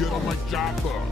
Get on my chopper.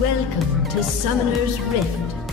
Welcome to Summoner's Rift.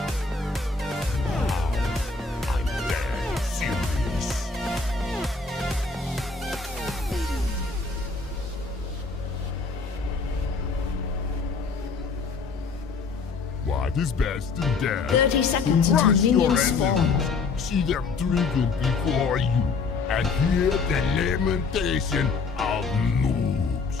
What is best in death? 30 seconds until minions spawn. See them driven before you, and hear the lamentation of noobs.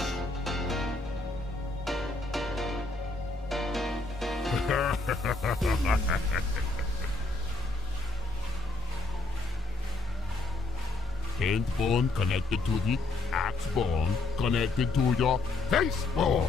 Hand bone connected to the axe bone connected to your face bone.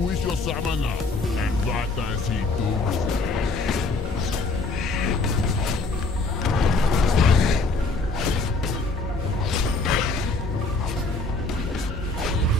Who is your summoner? And what does he do?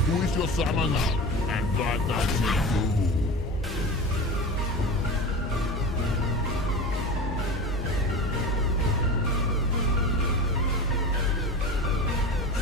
Who is your summoner? And what does he do?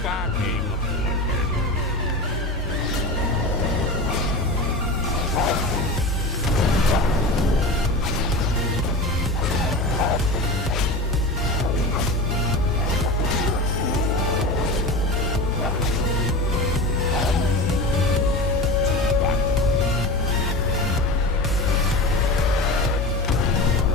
Sparking. Get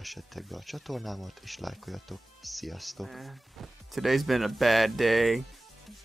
kövessetek be a csatornámat, és lájkoljatok. Sziasztok! Eh, today's been a bad day.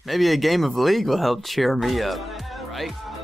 Maybe a game of League will help cheer me up, right?